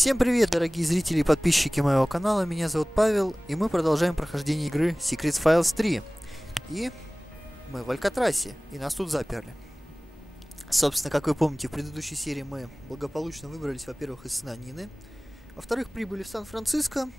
Всем привет, дорогие зрители и подписчики моего канала, меня зовут Павел, и мы продолжаем прохождение игры Secrets Files 3. И мы в Алькатрасе, и нас тут заперли. Собственно, как вы помните, в предыдущей серии мы благополучно выбрались, во-первых, из сна Нины, во-вторых, прибыли в Сан-Франциско,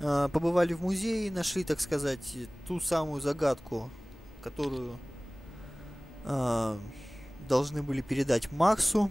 э, побывали в музее, нашли, так сказать, ту самую загадку, которую э, должны были передать Максу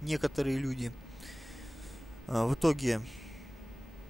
некоторые люди. А, в итоге,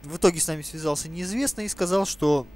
в итоге с нами связался неизвестный и сказал, что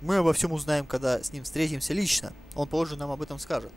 мы обо всем узнаем, когда с ним встретимся лично. Он позже нам об этом скажет.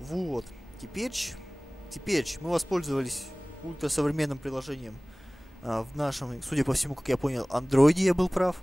Вот. Теперь, теперь мы воспользовались ультрасовременным приложением а, в нашем, судя по всему, как я понял, андроиде я был прав.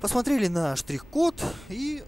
Посмотрели на штрих-код, и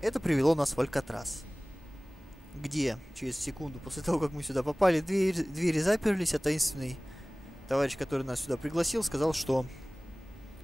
это привело нас в Алькатрас где через секунду после того, как мы сюда попали, двери, двери заперлись, а таинственный товарищ, который нас сюда пригласил, сказал, что,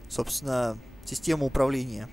собственно, систему управления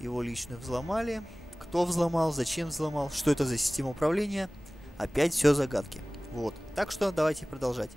его лично взломали. Кто взломал, зачем взломал, что это за система управления. Опять все загадки. Вот. Так что давайте продолжать.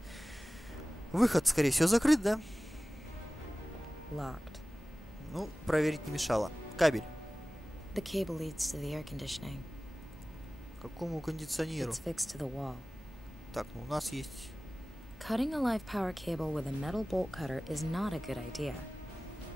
Выход, скорее всего, закрыт, да? Locked. Ну, проверить не мешало. Кабель. The cable leads to the air conditioning. Какому кондиционеру? It's fixed to the wall. Так, ну у нас есть... Cutting a live power cable with a metal bolt cutter is not a good idea.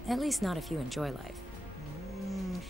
At least not if you enjoy life. М,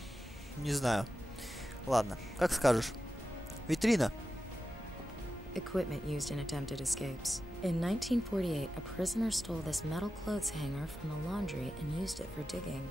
Не знаю. Ладно, как скажешь. Витрина. Equipment used in attempted escapes. In 1948, a prisoner stole this metal clothes hanger from the laundry and used it for digging.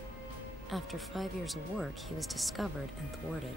After five years of work, he was discovered and thwarted.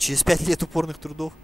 Через пять лет упорных трудов.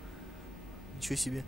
Ничего себе.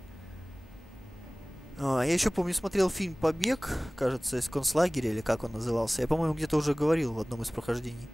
А, я еще помню, смотрел фильм «Побег», кажется, из концлагеря, или как он назывался. Я, по-моему, где-то уже говорил в одном из прохождений.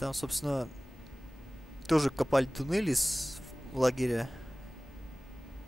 Там, собственно, тоже копали туннели из лагеря,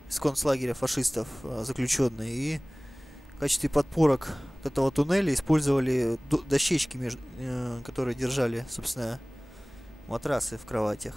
из концлагеря фашистов а, заключенные. И в качестве подпорок этого туннеля использовали до- дощечки, э, которые держали, собственно, матрасы в кроватях.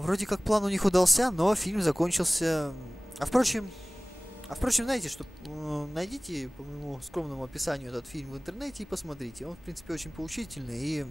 Вроде как план у них удался, но фильм закончился... А впрочем, а впрочем, знаете, что э, найдите по моему скромному описанию этот фильм в интернете и посмотрите. Он, в принципе, очень поучительный и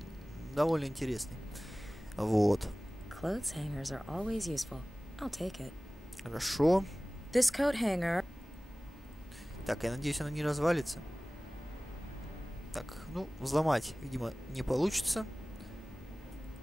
довольно интересный. Вот. Хорошо. This coat hanger. Так, я надеюсь, она не развалится. Так, ну, взломать, видимо, не получится.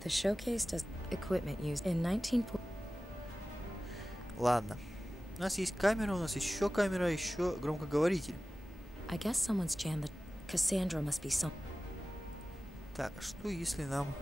The showcase does equipment used in 19. Ладно. У нас есть камера, у нас еще камера, еще громкоговоритель. I guess someone's jammed the. Cassandra must be some. Так, а что если нам...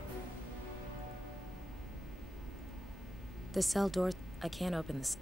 The cell door. I can't open this.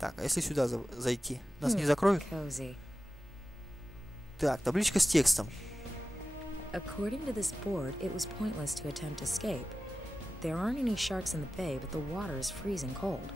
Так, а если сюда за- зайти? Нас не Хм. закроют? Cozy. Так, табличка с текстом. According to this board, it was pointless to attempt escape. There aren't any sharks in the bay, but the water is freezing cold.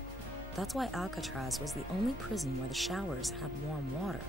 That's why Alcatraz was the only prison where the showers had warm water.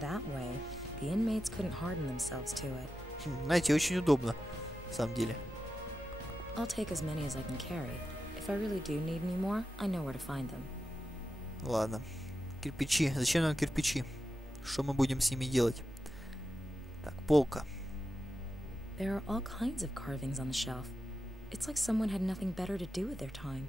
That way, the inmates couldn't harden themselves to it. Хм, знаете, очень удобно, на самом деле. I'll take as many as I can carry. If I really do need any more, I know where to find them. Ладно. Кирпичи. Зачем нам кирпичи? Что мы будем с ними делать? Так, полка. There are all kinds of carvings on the shelf. It's like someone had nothing better to do with their time.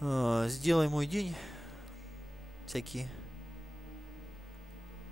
А, сделай мой день. Всякие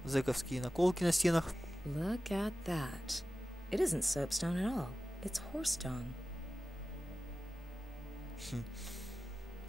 зэковские наколки на стенах. Look at that. It isn't soapstone at all. It's horse dung.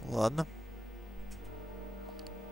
Ладно.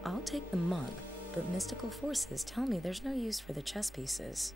I'll take the mug, but mystical forces tell me there's no use for the chess pieces.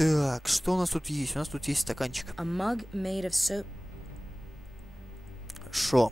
Так, что у нас тут есть? У нас тут есть стаканчик. A mug made of soap. Хорошо.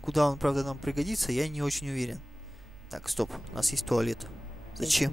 Куда он, правда, нам пригодится, я не очень уверен. Так, стоп. У нас есть туалет. Зачем?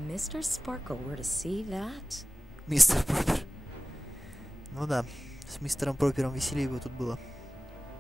Мистер Пропер. Ну да, с мистером Пропером веселее бы тут было.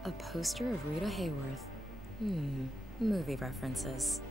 a poster of Rita Hayworth. Hmm, movie references.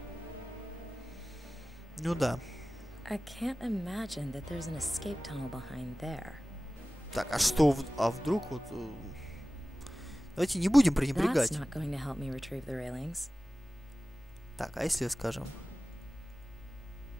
Ну да. I can't imagine that there's an escape tunnel behind there. Так, а что, в- а вдруг вот... э, Давайте не будем That's пренебрегать. not going to help me retrieve the railings. Так, а если скажем?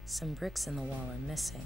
Some bricks in the wall are missing.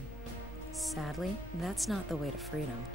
Sadly, that's not the way to freedom.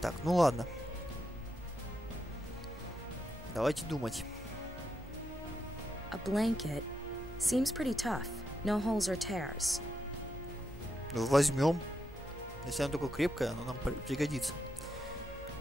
Так, ну ладно. Давайте думать. A blanket seems pretty tough. No holes or tears. Возьмем. Если оно такое крепкое, оно нам при- пригодится.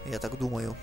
Я так думаю.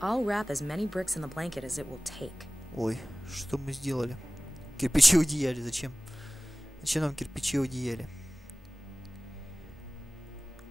I'll wrap as many bricks in the blanket as it will take. Ой, что мы сделали? Кирпичи в одеяле, зачем? Зачем нам кирпичи в одеяле?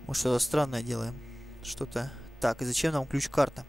Мы что-то странное делаем. Что-то... Так, и зачем нам ключ-карта?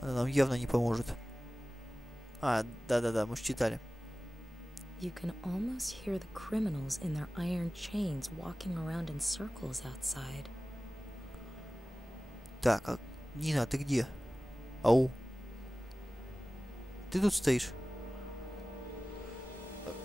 Она нам явно не поможет. А, да-да-да, мы же читали. You can almost hear the criminals in their iron chains walking around in circles outside. Так, а Нина, ты где? Ау. Ты тут стоишь?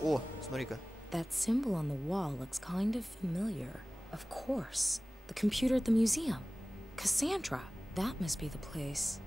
О, смотри-ка. That symbol on the wall looks kind of familiar. Of course. The computer at the museum. Cassandra. That must be the place.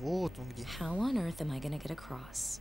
Вот он где. How on earth am I gonna get across?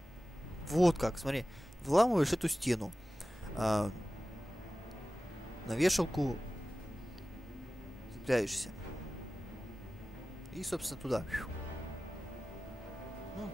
Вот как, смотри. Вламываешь эту стену. а, на вешалку цепляешься. И, собственно, туда. Ну,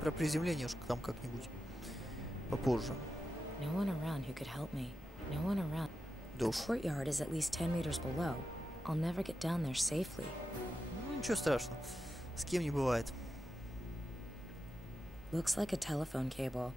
про приземление уж там как-нибудь попозже. No one around who could help me. No one around. Да The courtyard is at least 10 meters below. I'll never get down there safely. Ну, ничего страшного. С кем не бывает. Looks like a telephone cable.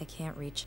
I can't reach.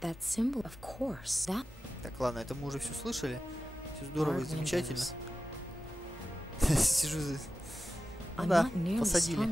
That symbol, of course. That Так, ладно, это мы уже все слышали. Все здорово и замечательно. Сижу за... Ну да, посадили.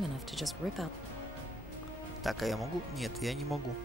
Так, а я могу? Нет, я не могу.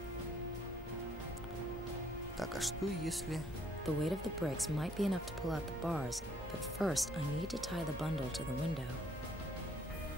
Так, а что если... The weight of the bricks might be enough to pull out the bars, but first I need to tie the bundle to the window.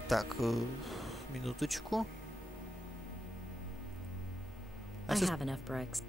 Так, э, минуточку. I have enough bricks.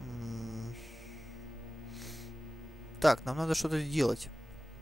М, Так, нам надо что-то делать.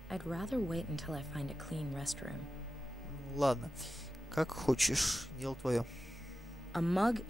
I'd rather wait until I find a clean restroom. М, Ладно, как хочешь, дело твое. A mug.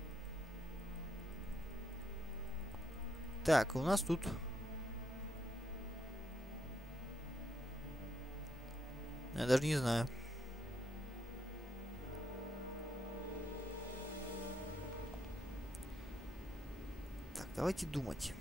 Так, у нас тут... Я даже не знаю. Давайте думать.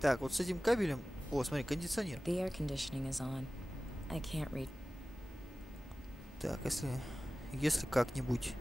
Так, вот с этим кабелем... О, смотри, кондиционер. The air conditioning is on. I can't reach. Так, если... Если как-нибудь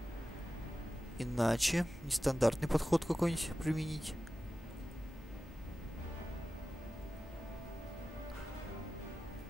иначе, нестандартный подход какой-нибудь применить.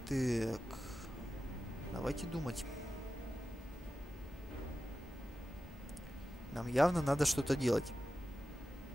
Так, давайте думать. Нам явно надо что-то делать.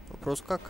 Вопрос как?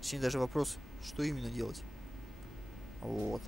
Точнее, даже вопрос, что именно делать. Вот.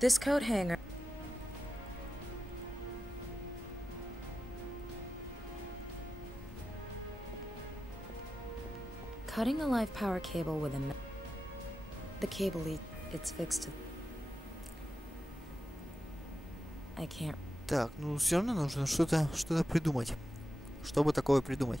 This coat hanger. Cutting a live power cable with a. The cable lead. It's fixed to. I can't. Так, ну все равно нужно что-то что-то придумать. Чтобы такое придумать.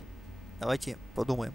Давайте подумаем.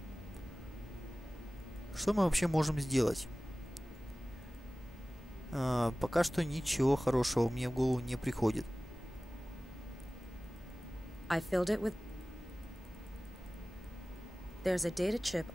Что мы вообще можем сделать? А, пока что ничего хорошего мне в голову не приходит. I filled it with. There's a data chip.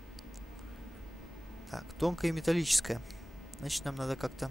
Так, тонкое и металлическое. Значит, нам надо как-то...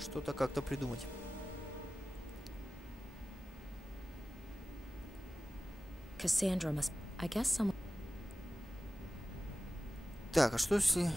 Что-то как-то придумать. Cassandra must. I guess someone. Так, а что если...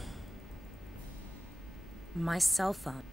My cell phone.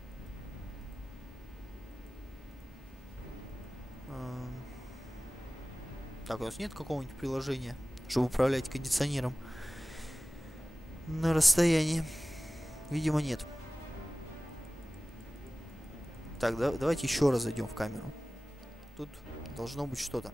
Эм, Так, у нас нет какого-нибудь приложения, чтобы управлять кондиционером на расстоянии? Видимо, нет. Так, да, давайте еще раз зайдем в камеру. Тут должно быть что-то.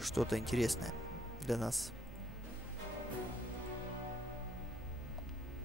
Что-то интересное для нас.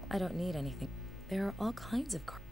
I don't need anything. There are all kinds of cars.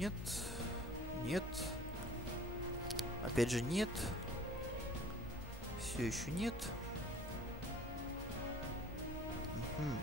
Нет. Нет. Опять же нет. Все еще нет. Мгм.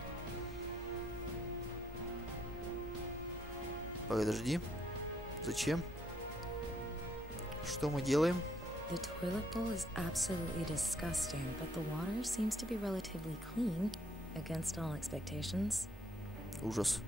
Подожди. Зачем? Что мы делаем? The toilet bowl is absolutely disgusting, but the water seems to be relatively clean against all expectations. Ужас.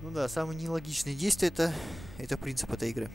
Ну да, самые нелогичные действия это, это принцип этой игры.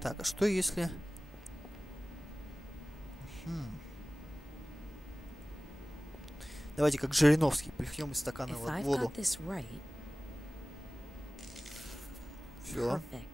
Так, а что если... Мгм. Давайте как Жириновский, плюхнем из стакана If в I've воду. right, Все. that.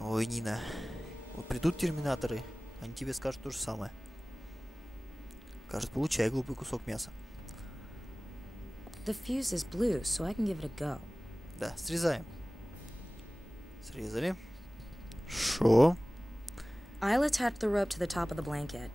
Ой, Нина. Вот придут терминаторы, они тебе скажут то же самое. Скажут, получай глупый кусок мяса. The fuse is blue, so I can give it a go. Да, срезаем. Срезали. Шо? I'll attach the rope to the top of the blanket.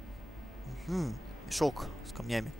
Мгм, Мешок с камнями.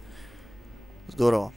Здорово.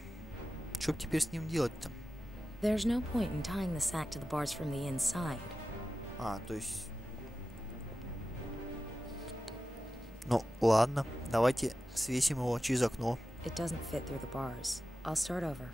Что теперь с ним делать-то? There's no point in tying the sack to the bars from the inside. А, то есть... Ну, ладно. Давайте свесим его через окно. It doesn't fit through the bars. I'll start over.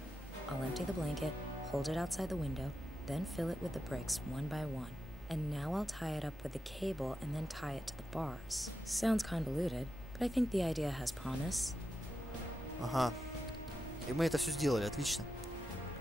I'll empty the blanket, hold it outside the window, then fill it with the bricks one by one. And now I'll tie it up with the cable and then tie it to the bars. Sounds convoluted, but I think the idea has promise. Ага. И мы это все сделали, отлично.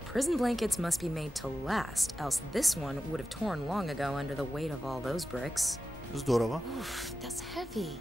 Prison blankets must be made to last, else this one would have torn long ago under the weight of all those bricks. Здорово. Oof, that's heavy.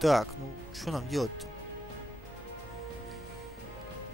Так, ну, что нам делать-то?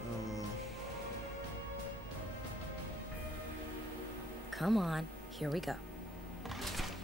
М, Come on, here we go.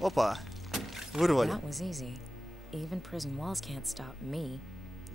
Опа. Вырвали. That was easy. Even prison walls can't stop me.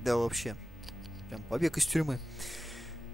Да вообще. Прям побег из тюрьмы.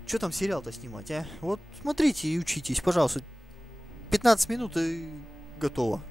Что там сериал-то снимать, а? Вот смотрите и учитесь, пожалуйста. 15 минут и готово.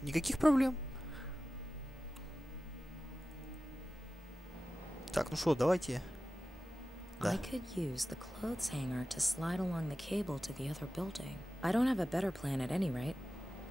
Никаких проблем. Так, ну что, давайте. I Да. could use the clothes hanger to slide along the cable to the other building. I don't have a better plan at any rate.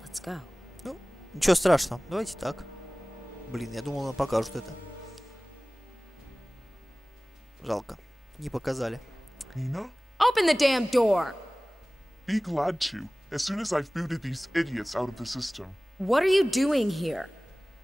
Let's go. Ничего страшного. Давайте так. Блин, я думал, нам покажут это. Жалко. Не показали. Nina? Open the damn door! Be glad to, as soon as I've booted these idiots out of the system. What are you doing here?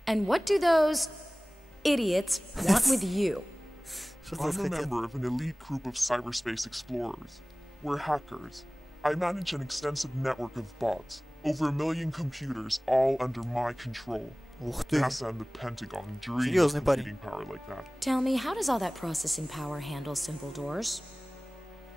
And what do those idiots want with you. I'm a member of an elite group of cyberspace explorers. We're hackers. I manage an extensive network of bots, over a million computers, all under my control. NASA and the Pentagon dream of computing power like that. Tell me, how does all that processing power handle simple doors?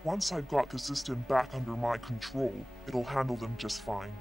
Once I've got the system back under my control, it'll handle them just fine.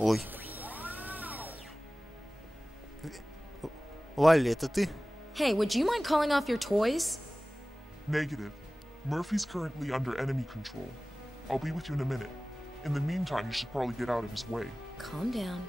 Oi. Валли, это ты? Hey, would you mind calling off your toys? Negative. Murphy's currently under enemy control. I'll be with you in a minute. In the meantime, you should probably get out of his way. Calm down.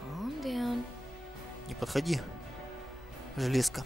Calm down. Не подходи. Железка.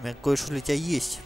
У меня кое-что для тебя есть.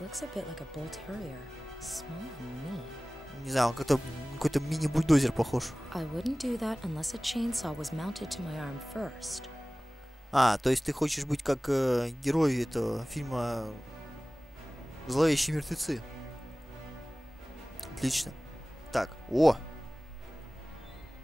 Looks a bit like a bull terrier. Smaller than me. Не знаю, он как-то какой-то мини-бульдозер похож. I wouldn't do that unless a chainsaw was mounted to my arm first. А, то есть ты хочешь быть как э, герой этого фильма Зловещие мертвецы. Отлично. Так, о,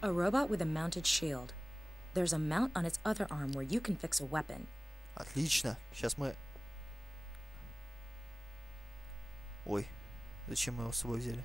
A robot with a mounted shield. There's a mount on its other arm where you can fix a weapon. отлично. Сейчас мы... Ой, зачем мы его с собой взяли?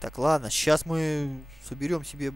Так, ладно, сейчас мы соберем себе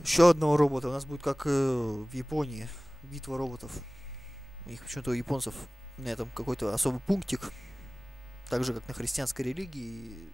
Еще одного робота. У нас будет как э, в Японии. Битва роботов. У них почему-то у японцев на этом какой-то особый пунктик. Так же, как на христианской религии.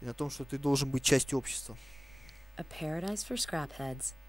И на том, что ты должен быть частью общества.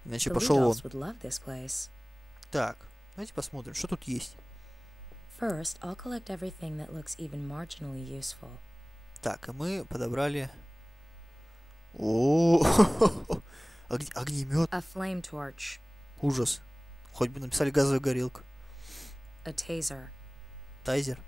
Иначе пошел он. Так, давайте посмотрим, что тут есть. First, I'll collect everything that looks even marginally useful. Так, и мы подобрали... О, огнемет. Ужас. Хоть бы написали газовая горелка. Тайзер.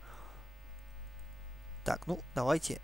Так, ну, давайте,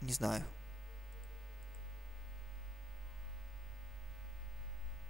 не знаю.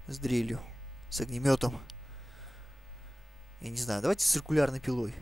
С дрелью. С огнеметом. Я не знаю, давайте с циркулярной пилой.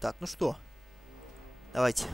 Так, ну что? Давайте.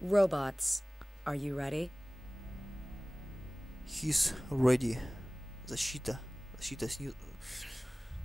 robots. Are you ready? He's ready. Защита. Защита снизу.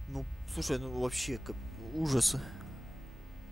Ну, слушай, ну вообще, как ужас.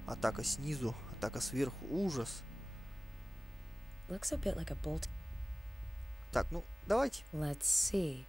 Атака снизу, атака сверху. Ужас. Looks a bit like a bolt. Так, ну, давайте. Let's see.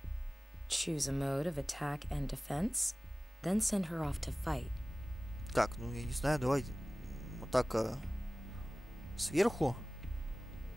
Choose a mode of attack and defense, then send her off to fight. Так, ну, я не знаю, давайте. Атака сверху.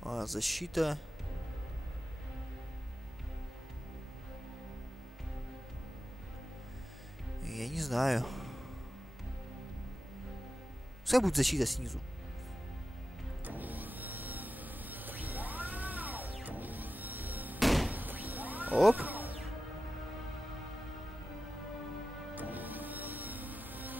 А, защита. Я не знаю. Пускай будет защита снизу. Оп.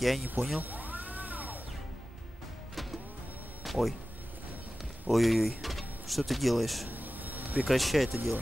Я не понял. Ой. Ой-ой-ой. Что ты делаешь? Прекращай это дело.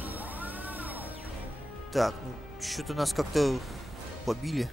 Так, ну, что-то нас как-то побили.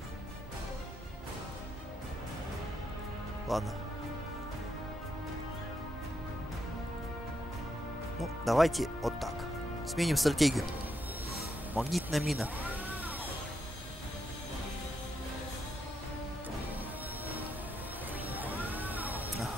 Ладно. Ну, давайте вот так. Сменим стратегию. Магнитная мина.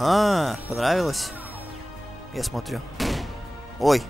Ага, понравилось. Я смотрю. Ой.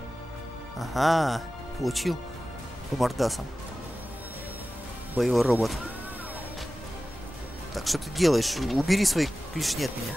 Ага, получил по мордасам. Боевой робот. Так, что ты делаешь? Убери свои клешни от меня.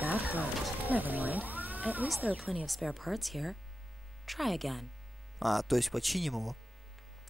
А, то есть починим его.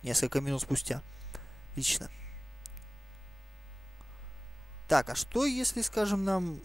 Несколько минут спустя. Отлично. Так, а что если, скажем, нам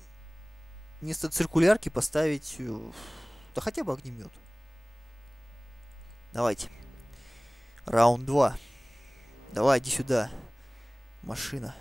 вместо циркулярки поставить, э, да хотя бы огнемет? Давайте. Раунд 2. Давай, иди сюда. Машина.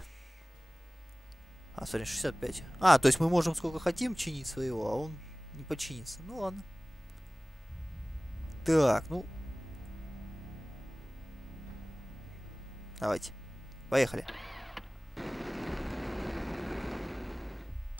А, смотри, 65. А, то есть мы можем сколько хотим чинить своего, а он не починится. Ну ладно. Так, ну. Давайте. Поехали.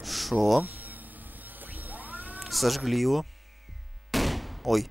Шо? Сожгли его. Ой.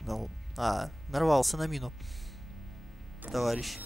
Ну, а, нарвался на мину. Товарищ.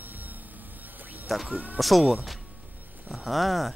Так, пошел вон. Ага.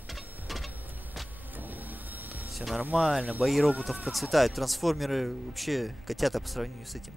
Все нормально, бои роботов процветают. Трансформеры вообще котята по сравнению с этим.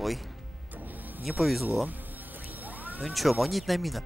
Ой. Не повезло. Ну ничего, магнитная мина.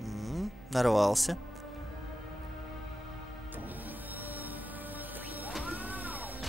Мгм, Нарвался.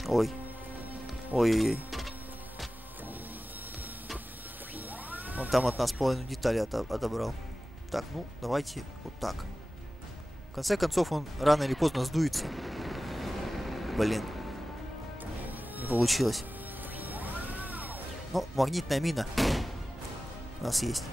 Ой. Ой-ой-ой. Он там от нас половину деталей ото- отобрал. Так, ну, давайте вот так. В конце концов, он рано или поздно сдуется. Блин. Не получилось. Ну, магнитная мина. У нас есть.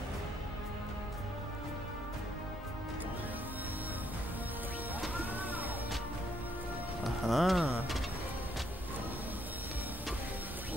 Ага.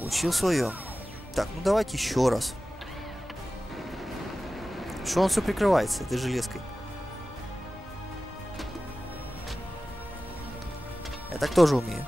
Получил свое. Так, ну давайте еще раз. Что он все прикрывается этой железкой? Я так тоже умею.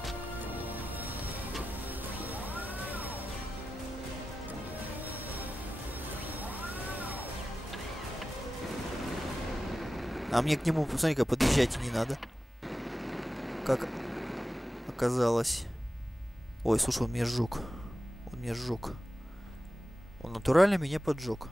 А мне к нему, посмотри-ка, подъезжать не надо. Как оказалось. Ой, слушай, он меня сжег. Меня сжег. Он натурально меня поджег.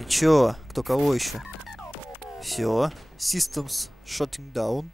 И чё? Кто кого еще? Все. Systems shutting down.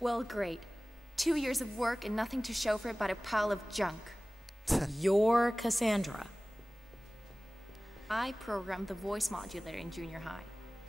Well, great. Two years of work and nothing to show for it but a pile of junk. You're Cassandra. I programmed the voice modulator in junior high.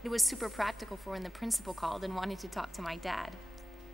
It was super practical for when the principal called and wanted to talk to my dad.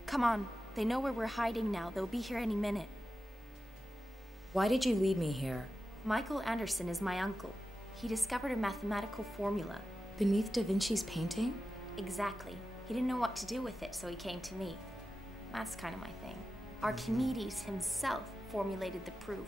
Come on, they know where we're hiding now. They'll be here any minute. Why did you lead me here? Michael Anderson is my uncle. He discovered a mathematical formula. Beneath Da Vinci's painting? Exactly. He didn't know what to do with it, so he came to me. That's kind of my thing. Archimedes himself formulated the proof.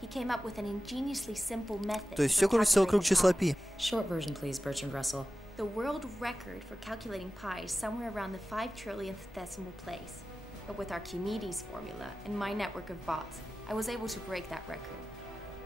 He came up with an ingeniously simple method. То есть for все крутится вокруг calculating числа pi. пи. Short version, please, Bertrand Russell. The world record for calculating pi is somewhere around the 5 trillionth decimal place. But with Archimedes' formula and my network of bots, I was able to break that record.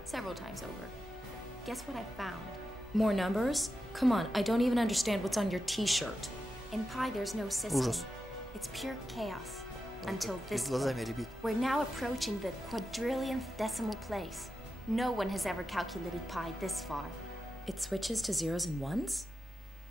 Several times over. Guess what I found? More numbers? Come on, I don't even understand what's on your t-shirt. In pi, there's no system. Ужас. It's pure chaos. Until Перед this глазами point. ребит. We're now approaching the quadrillionth decimal place. No one has ever calculated pi this far. It switches to zeros and ones?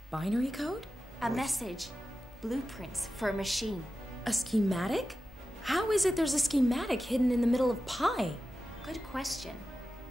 Binary code? A message. Blueprints for a machine. A schematic? How is it there's a schematic hidden in the middle of pi? Good question.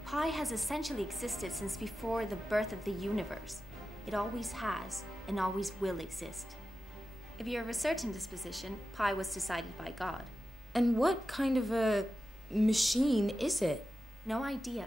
Pi has essentially existed since before the birth of the universe. It always has, and always will exist. If you're of a certain disposition, pi was decided by God. And what kind of a machine is it? No idea.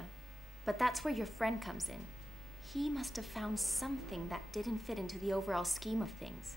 But that's where your friend comes in. He must have found something that didn't fit into the overall scheme of things.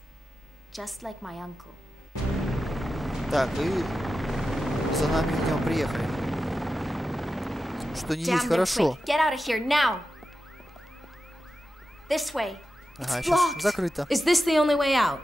Just like my uncle. Так, и за нами, видимо, приехали. Что не есть Damn, they're хорошо. quick. Get out of here now! This way. It's Ага, blocked. сейчас закрыто. Is this the only way out?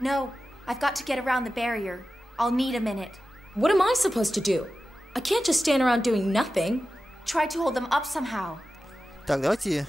No, I've got to get around the barrier. I'll need a minute. What am I supposed to do? I can't just stand around doing nothing. Try to hold them up somehow. Так, давайте...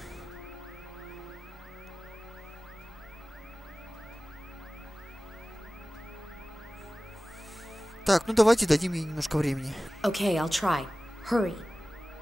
Так, ну давайте дадим ей немножко времени. Okay, I'll try. Hurry.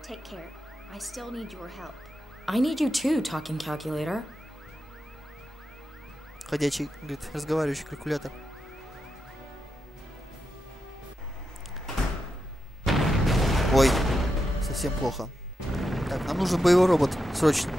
Take care. I still need your help. I need you too, talking calculator. Ходячий, говорит, разговаривающий калькулятор. Ой, совсем плохо. Так, нам нужен боевой робот, срочно.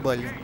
Блин.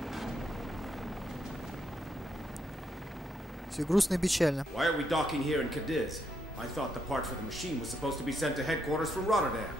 Все грустно и печально. Why are we docking here in Cadiz? I thought the part for the machine was supposed to be sent to headquarters from Rotterdam.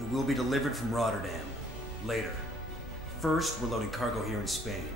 It will be delivered from Rotterdam. Later. First, we're loading cargo here in Spain.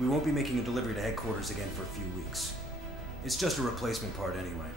We won't be making a delivery to headquarters again for a few weeks. It's just a replacement part anyway.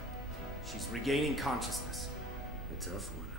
She's regaining consciousness. A tough one.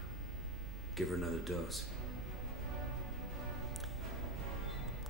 Give her another dose.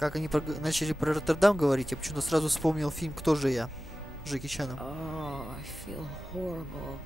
Как они про- начали про Роттердам говорить, я почему-то сразу вспомнил фильм «Кто же я?» Джеки Чаном. Oh, I feel horrible.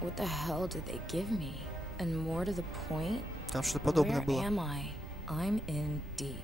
What the hell did they give me? And more to the point, Там что-то подобное where было. am I? I'm in deep.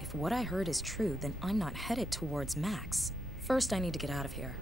If what I heard is true, then I'm not headed towards Max. First, I need to get out of here.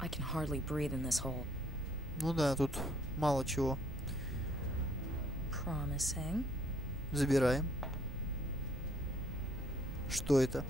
I can hardly breathe in this hole. Ну да, тут мало чего. Promising. Забираем. Что это?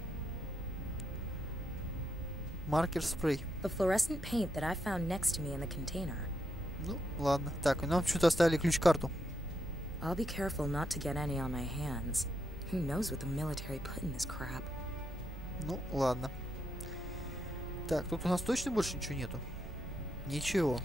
Маркер спрей. The fluorescent paint that I found next to me in the container. Ну, ладно. Так, нам что-то оставили ключ-карту. I'll be careful not to get any on my hands. Who knows what the military put in this crap? Ну, ладно. Так, тут у нас точно больше ничего нету? Ничего.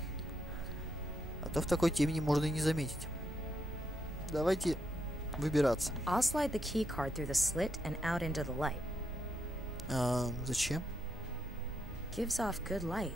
А то в такой темени можно и не заметить. Давайте выбираться. I'll slide the key card through the slit and out into the light. А, зачем? Gives off good light.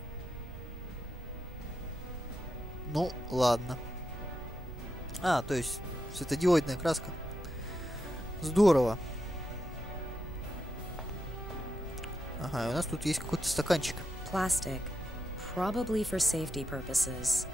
Ну, ладно. А, то есть светодиодная краска. Здорово. Ага, и у нас тут есть какой-то стаканчик. Plastic. Probably for safety purposes.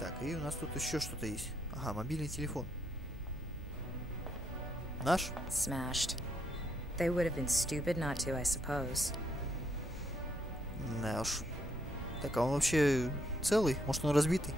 Так, и у нас тут еще что-то есть. Ага, мобильный телефон. Наш? Smashed. They would have been stupid not to, I suppose. Уж. Так, а он вообще целый? Может, он разбитый?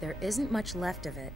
There isn't much left of it,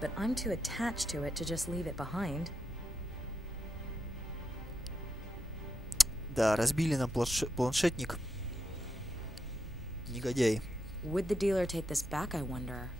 but I'm too attached to it to just leave it behind. Да, разбили нам планше- планшетник. Негодяи. Would the dealer take this back, I wonder?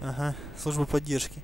Ага, служба поддержки.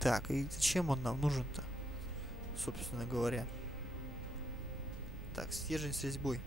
Так, и зачем он нам нужен-то? Собственно говоря. Так, стержень с резьбой.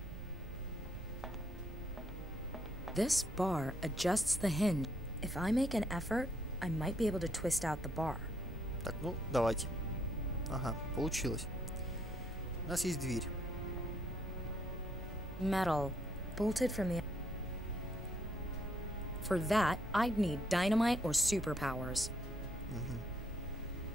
This bar adjusts the hinge. If I make an effort, I might be able to twist out the bar. Так, ну, давайте. Ага, получилось. У нас есть дверь. Metal, bolted from the. For that, I'd need dynamite or superpowers.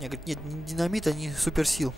Я говорит, нет, не динамита, не суперсил.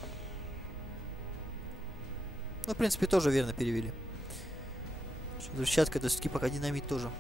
Ну, в принципе, тоже верно перевели. Взрывчатка это все-таки пока динамит тоже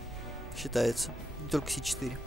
считается. Не только С4.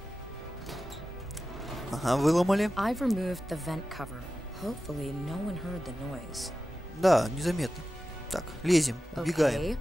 Ага, выломали. No. Да, незаметно. Так, лезем, убегаем. Okay,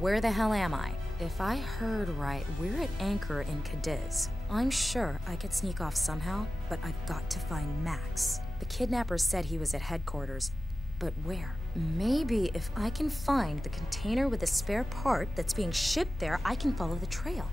where the hell am I? If I heard right, we're at anchor in Cadiz. I'm sure I could sneak off somehow, but I've got to find Max. The kidnapper said he was at headquarters, but where? Maybe if I can find the container with the spare part that's being shipped there, I can follow the trail.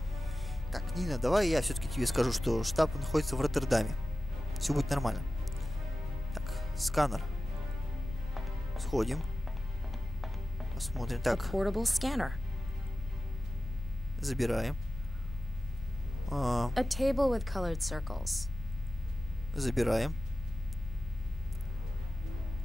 Так, Нина, давай я все-таки тебе скажу, что штаб находится в Роттердаме. Все будет нормально. Так, сканер. Сходим. Посмотрим. A Так, portable scanner. забираем. А, A table with colored circles. забираем.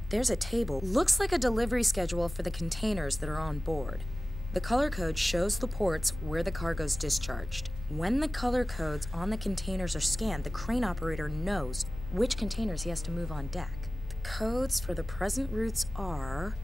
There's a table. Looks like a delivery schedule for the containers that are on board. The color code shows the ports where the cargo's discharged. When the color codes on the containers are scanned, the crane operator knows which containers he has to move on deck. The codes for the present routes are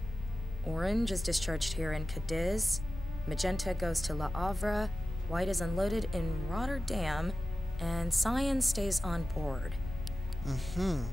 orange is discharged here in Cadiz, magenta goes to La Havre, white is unloaded in Rotterdam, and cyan stays on board. Мгм.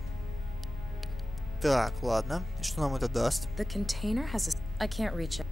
Так, ладно. И что нам это даст? The container has a. I can't reach it.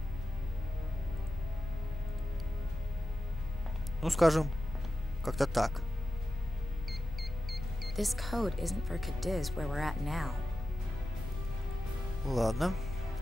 Ну, скажем, как-то так. This code isn't for Cadiz where we're at now. Ладно.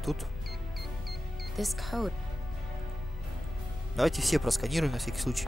Тут This code. давайте все просканируем на всякий случай.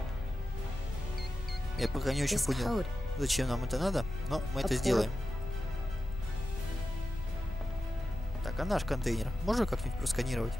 Я пока не очень понял, зачем нам это надо, но мы это сделаем. Так, а наш контейнер можно как-нибудь просканировать?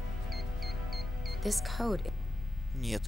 Нет.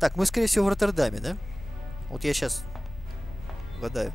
Так, мы, скорее всего, в Роттердаме, да? Вот я сейчас угадаю.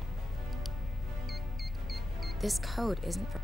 This code isn't for.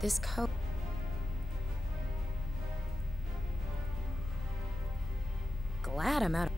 This code. Glad I'm out.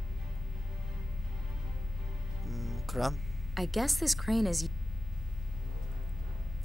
Кран. I guess this crane is.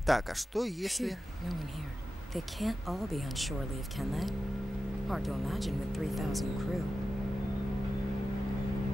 Так, а что если... No one here. They can't all be on shore leave, can they? Hard to imagine with 3,000 crew.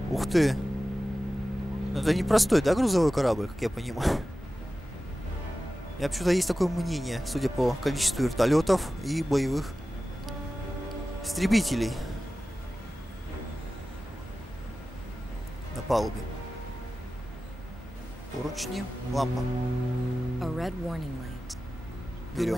Ух ты! Ну, это непростой, да, грузовой корабль, как я понимаю? Я почему-то есть такое мнение, судя по количеству вертолетов и боевых истребителей на палубе. Поручни, лампа. A red warning light. The Берем.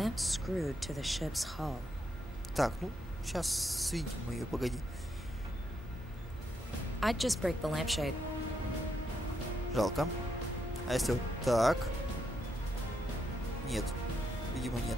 Так, ну, сейчас свинтим мы ее, погоди. I'd just break the lampshade. Жалко. А если вот так? Нет. Видимо, нет.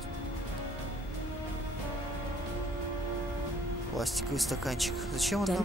Пластиковый стаканчик. Зачем он нам?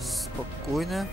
Спокойно.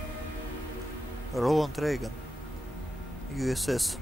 Роланд Рейган. USS.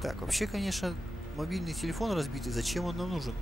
Так, вообще, конечно, мобильный телефон разбитый. Зачем он нам нужен?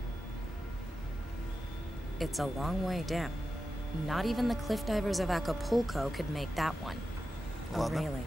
It's a long way down. Not even the cliff divers of Acapulco could make that one. A Ладно. railing.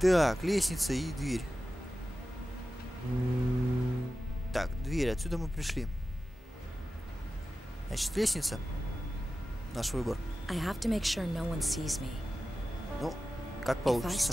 Так, лестница и дверь. Так, дверь. Отсюда мы пришли. Значит, лестница. Наш выбор. Sure no. Ну, как получится.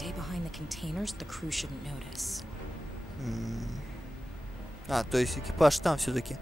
А, то есть экипаж там все-таки.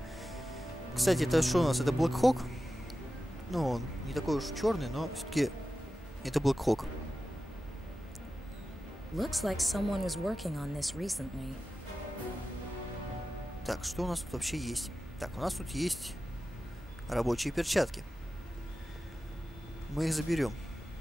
Кстати, это что у нас? Это Black Hawk? Ну, он не такой уж черный, но все-таки это Black Hawk. Looks like someone was working on this recently. Так, что у нас тут вообще есть? Так, у нас тут есть рабочие перчатки. Мы их заберем.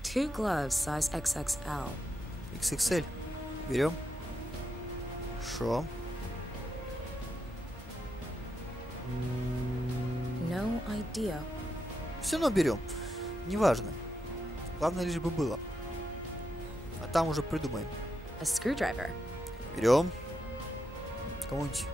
Two gloves size XXL. XXL. Берем. Шо? No idea. Все равно берем. Неважно. Главное лишь бы было. А там уже придумаем. A screwdriver. Берем. Кому-нибудь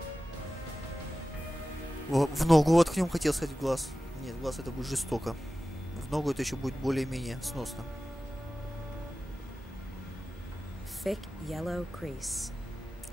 в, ногу воткнем, хотел сказать в глаз. Нет, в глаз это будет жестоко. В ногу это еще будет более-менее сносно. Thick yellow grease.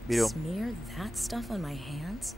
Берем. Smear that stuff on my hands?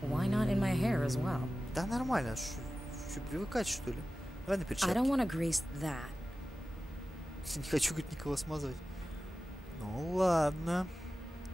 Why not in my hair as well? Да нормально. Что, привыкать что ли? Давай на I перчатки. don't want to grease that. Не хочу, говорит, никого смазывать. Ну ладно.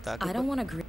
Так, и I по- don't grease.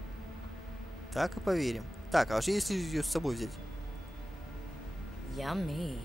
так и поверим. Так, а вообще если ее с собой взять? Yummy.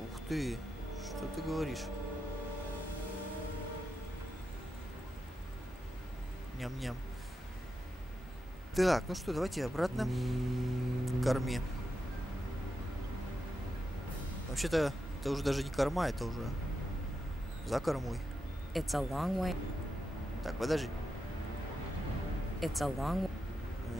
Ух ты, что ты говоришь? Ням-ням. Так, ну что, давайте обратно к корме. Вообще-то, это уже даже не корма, это уже за кормой. It's a long way. Так, подожди. It's a long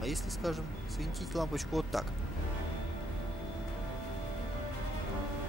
А если, скажем, свинтить лампочку вот так?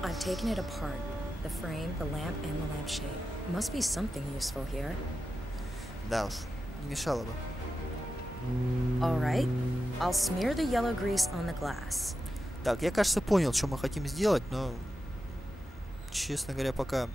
I've taken it apart. The frame, the lamp, and the lampshade. Must be something useful here. Да уж, не мешало бы. All right. I'll smear the yellow grease on the glass. Так, я, кажется, понял, что мы хотим сделать, но, честно говоря, пока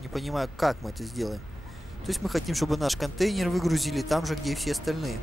не понимаю, как мы это сделаем. То есть мы хотим, чтобы наш контейнер выгрузили там же, где и все остальные.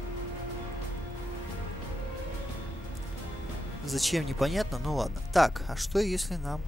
Зачем, непонятно, ну ладно. Так, а что если нам...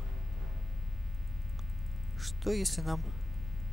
Что если нам...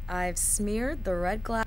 I've smeared the red glass.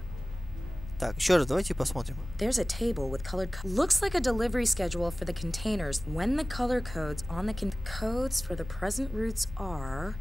Так, еще раз, давайте посмотрим. There's a table with colored co- looks like a delivery schedule for the containers when the color codes on the con- codes for the present routes are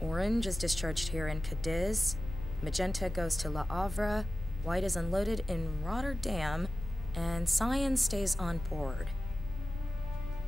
orange is discharged here in Cadiz, magenta goes to La Havre, white is unloaded in Rotterdam, and cyan stays on board.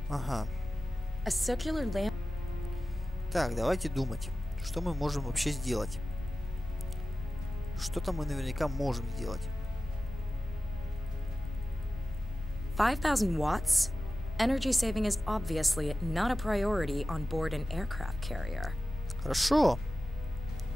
Ага. Так, давайте думать, что мы можем вообще сделать. Что-то мы наверняка можем сделать. 5000 watts. Energy saving is obviously not a priority on board an aircraft carrier. Хорошо.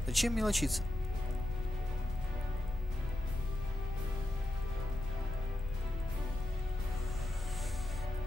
Зачем мелочиться?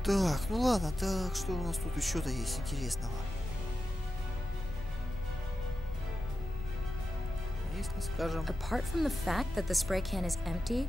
Так, ну ладно, так, что у нас тут еще-то есть интересного? Если скажем... Apart from the fact that the spray can is empty,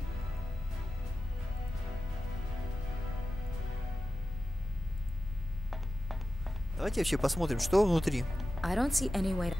Давайте вообще посмотрим, что внутри. I don't see any way to.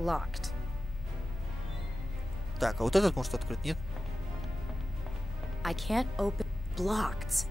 Locked. Так, а вот этот может открыть, нет? I can't open. Blocked.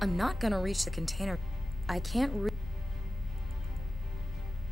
I'm not gonna reach the container. I can't re-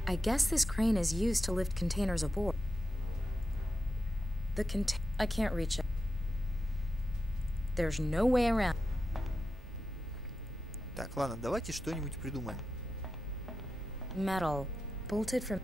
I guess this crane is used to lift containers aboard. The cont- I can't reach it. There's no way around. Так, ладно, давайте что-нибудь придумаем. Metal. Bolted from.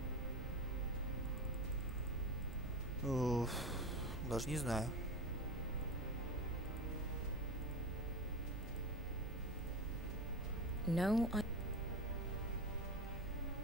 Уф, даже не знаю. No, I.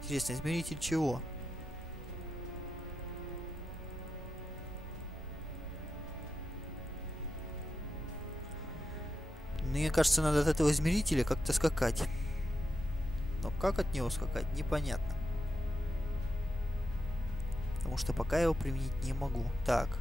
Интересно, измеритель чего? Мне кажется, надо от этого измерителя как-то скакать. Но как от него скакать, непонятно. Потому что пока я его применить не могу. Так.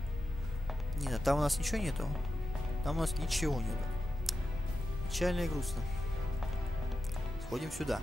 Нина, там у нас ничего нету? Там у нас ничего нету. Печально и грустно. Сходим сюда.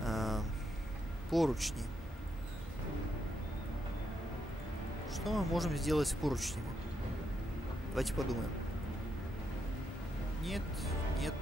А, поручни. Что мы можем сделать с поручнями? Давайте подумаем. Нет, нет.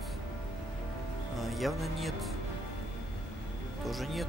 А, явно нет. Тоже нет.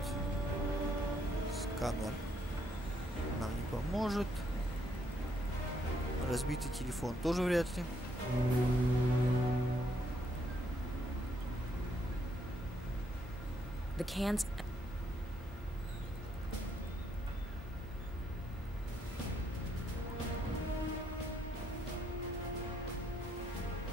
Сканер нам не поможет. Разбитый телефон тоже вряд ли. The cans.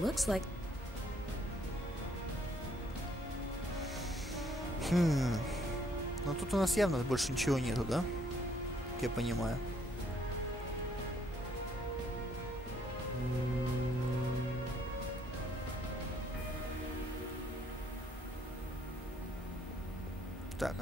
Looks like Хм. Ну тут у нас явно больше ничего нету, да? Как я понимаю.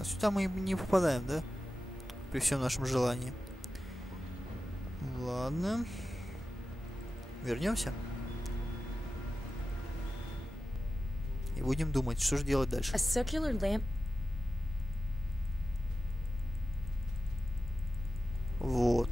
Сюда мы не попадаем, да? При всем нашем желании. Ладно. Вернемся. И будем думать, что же делать дальше. Вот.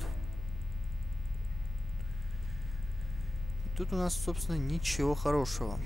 И тут у нас, собственно, ничего хорошего.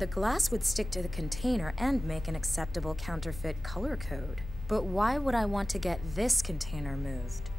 The glass would stick to the container and make an acceptable counterfeit color code. But why would I want to get this container moved?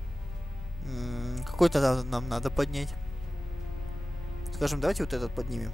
М, Какой тогда нам надо поднять? Скажем, давайте вот этот поднимем.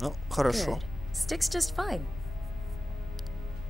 Ну, хорошо. Good. Sticks just fine.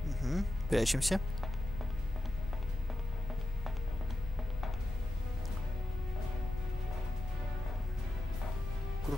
Мгм. Прячемся.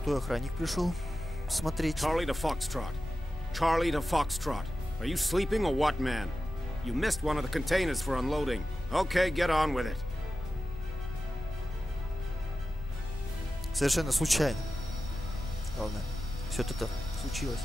Крутой охранник пришел смотреть. Charlie to Foxtrot. Charlie to Foxtrot. Are you sleeping or what, man? You missed one of the containers for unloading. Okay, get on with it. Совершенно случайно. Ладно. Все это случилось.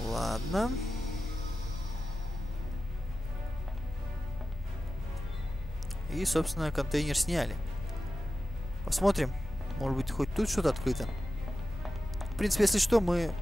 Ладно. И, собственно, контейнер сняли. Посмотрим. Может быть, хоть тут что-то открыто. В принципе, если что, мы...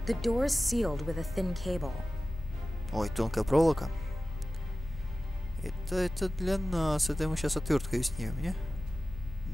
Ой, тонкая проволока. Это, это для нас. Это мы сейчас отверткой снимем, не?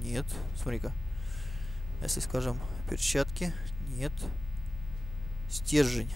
Нет. Смотри-ка. Если скажем перчатки. Нет. Стержень.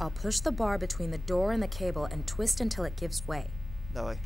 Давай.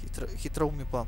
Хитро, хитроумный план.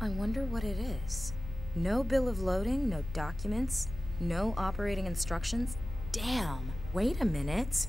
I wonder what it is. No bill of loading, no documents, no operating instructions. Damn! Wait a minute.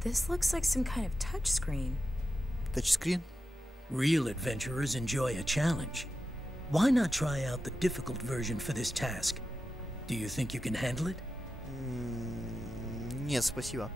This looks like some kind of touchscreen. Тачскрин. Real adventurers enjoy a challenge. Why not try out the difficult version for this task? Do you think you can handle it? М, Нет, спасибо.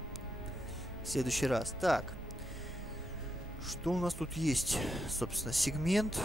В следующий раз. Так. Что у нас тут есть? Собственно, сегмент.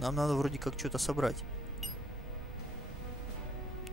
Нам надо вроде как что-то собрать.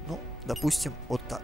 Ну, допустим, вот так.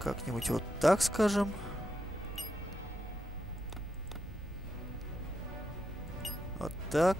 Как-нибудь вот так скажем. Так.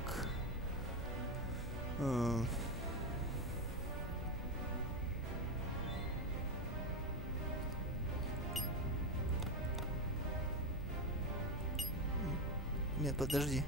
М. Нет, подожди.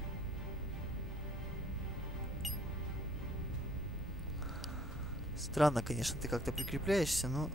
Странно, конечно, ты как-то прикрепляешься, но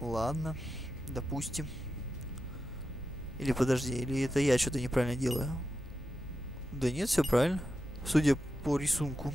ладно, допустим. Или подожди, или это я что-то неправильно делаю? Да нет, все правильно. Судя по рисунку.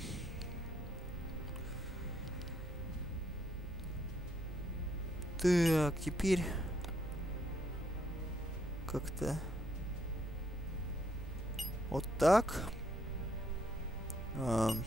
Так, теперь как-то Вот так. Ам.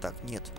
Так, нет.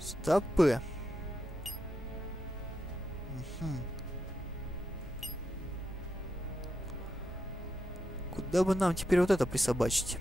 Стопы. Мгм. Куда бы нам теперь вот это присобачить?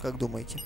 Как думаете?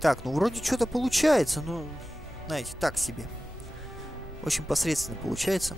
Так, ну вроде что-то получается, но, знаете, так себе. Очень посредственно получается.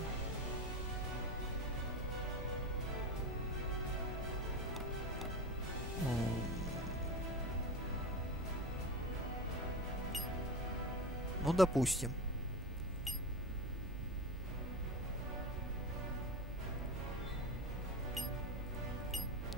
Ну, допустим.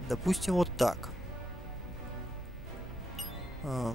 Допустим, вот так. А,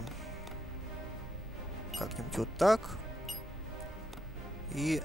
Как-нибудь вот так. И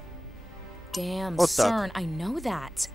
Damn, Вот так. CERN, I know that.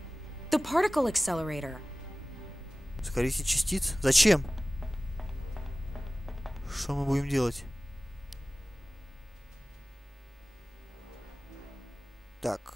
The particle accelerator. ускоритель частиц. Зачем? Что мы будем делать? Так.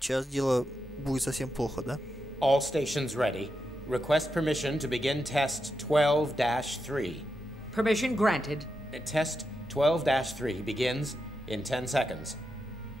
Сейчас дело будет совсем плохо, да? All stations ready. Request permission to begin test 12 3. Permission granted. Test 12 3 begins in 10 seconds.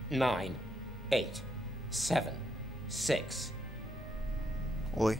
9, 8, 7, 6, Ой.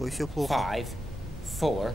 Ой, все плохо. 5, 4,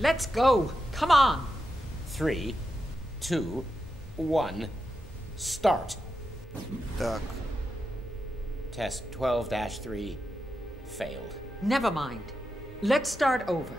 Let's go. Come on. 3, 2, 1. Start. Так. Test 12 3 failed. Never mind. Let's start over.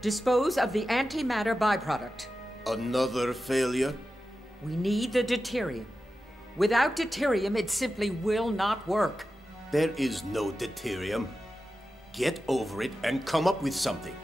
Dispose of the antimatter byproduct. Another failure? We need the deuterium. Without deuterium, it simply will not work. There is no deuterium. Get over it and come up with something.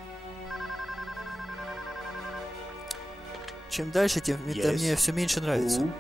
Чем дальше, тем это Yes. мне все меньше нравится. Who?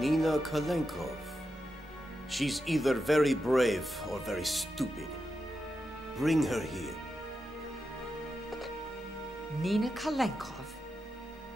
Nina Kalenkov. She's either very brave or very stupid. Bring her here. Nina Kalenkov.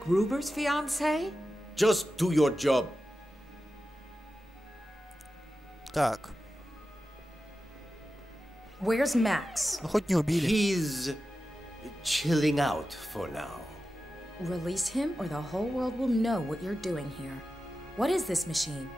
Gruber's fiancée? Just do your job. Так. Where's Max? Ну хоть не убили. He's chilling out for now. Release him, or the whole world will know what you're doing here. What is this machine?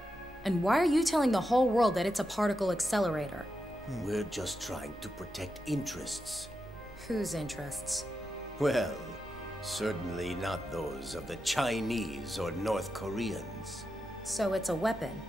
And why are you telling the whole world that it's a particle accelerator? We're just trying to protect interests. Whose interests? Well, certainly not those of the Chinese or North Koreans. So it's a weapon.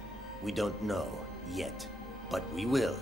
We don't know yet, but we will.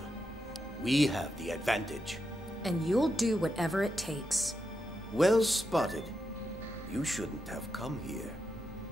We have the advantage. And you'll do whatever it takes. Well spotted. You shouldn't have come here.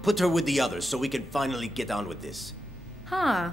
Put her with the others so we can finally get on with this. Huh.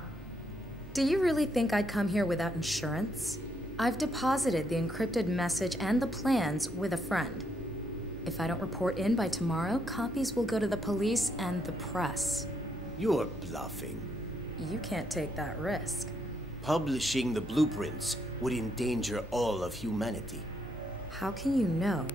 Do you really think I'd come here without insurance? I've deposited the encrypted message and the plans with a friend. If I don't report in by tomorrow, copies will go to the police and the press. You're bluffing. You can't take that risk. Publishing the blueprints would endanger all of humanity. How can you know?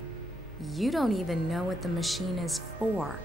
You don't even know what the machine is for.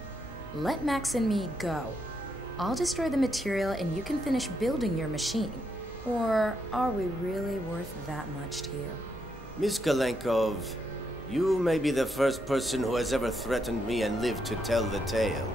Let Max and me go. I'll destroy the material and you can finish building your machine. Or are we really worth that much to you? Miss Galenkov, you may be the first person who has ever threatened me and lived to tell the tale.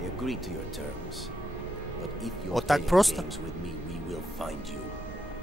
I agree to your terms. But if you're Вот так playing просто? games with me, we will find you.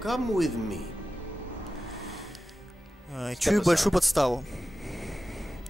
Come with me. А, Step Чую aside. большую подставу.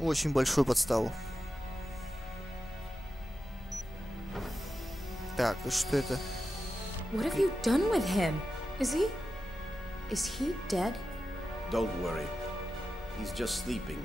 Очень большую подставу. Так, и что это? What have you done with him? Is he. Is he dead? Don't worry. He's just sleeping.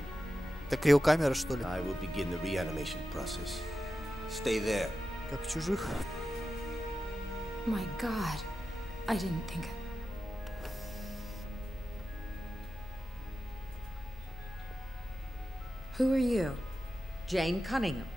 Это криокамера, что ли? I will begin the reanimation process. Stay there. Как в чужих? My god. I didn't think. Who are you? Jane Cunningham.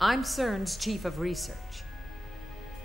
I'm CERN's chief of research.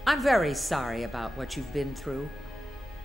I'm very sorry about what you've been through.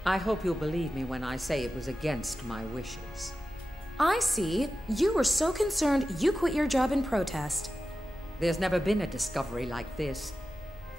I hope you'll believe me when I say it was against my wishes. I see. You were so concerned you quit your job in protest. There's never been a discovery like this.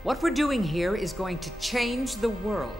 What we're doing here is going to change the world.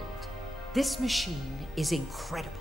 This machine is incredible.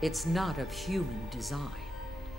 It's not of human design.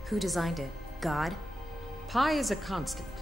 Who designed it? God? Pi is a constant.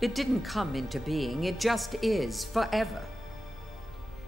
It didn't come into being, it just is forever.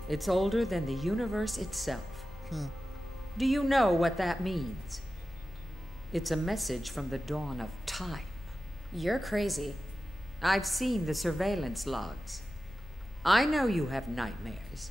It's older than the universe itself. Hmm. Do you know what that means? It's a message from the dawn of time. You're crazy. I've seen the surveillance logs. I know you have nightmares.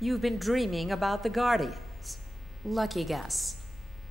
You've been dreaming about the Guardians. Lucky guess.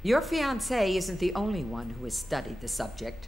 Your fiancé isn't the only one who has studied the subject.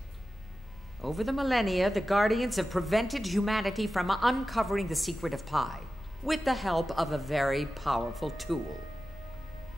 Over the millennia, the Guardians have prevented humanity from uncovering the secret of Pi, with the help of a very powerful tool.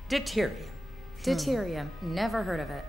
Deuterium. Hmm. Deuterium. Never heard of it.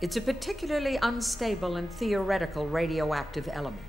It's a particularly unstable and theoretical radioactive element.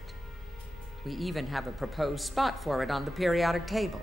We even have a proposed spot for it on the periodic table.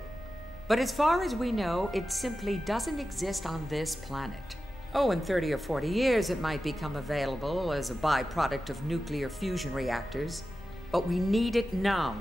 But as far as we know, it simply doesn't exist on this planet. Oh, in 30 or 40 years, it might become available as a byproduct of nuclear fusion reactors. But we need it now.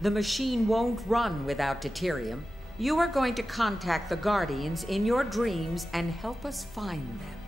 The machine won't run without deuterium. You are going to contact the Guardians in your dreams and help us find them.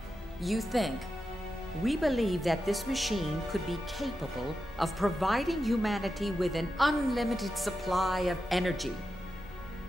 You think? We believe that this machine could be capable of providing humanity with an unlimited supply of energy.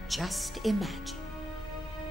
Just imagine.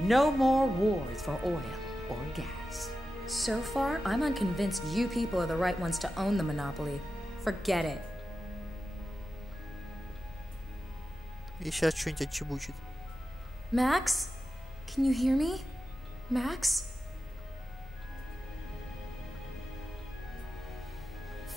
No more wars for oil or gas. So far, I'm unconvinced you people are the right ones to own the monopoly. Forget it. И сейчас что-нибудь отчебучит. Max? Can you hear me? Max?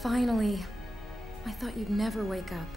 Finally. I thought you'd never wake up.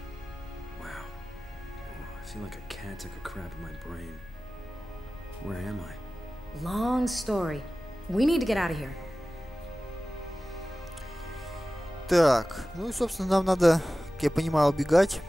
Wow. Oh, I feel like a cat took a crap in my brain. Where am I? Long story. We need to get out of here. Так, ну и, собственно, нам надо, как я понимаю, убегать.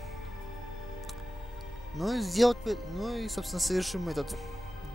Ну и сделать... Ну и, собственно, совершим этот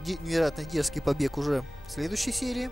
де- невероятно дерзкий побег уже в следующей серии.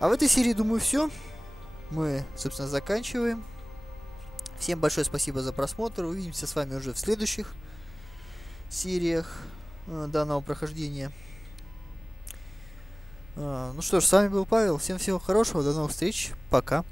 А в этой серии, думаю, все. Мы, собственно, заканчиваем. Всем большое спасибо за просмотр. Увидимся с вами уже в следующих сериях э, данного прохождения. А, ну что ж, с вами был Павел. Всем всего хорошего. До новых встреч. Пока.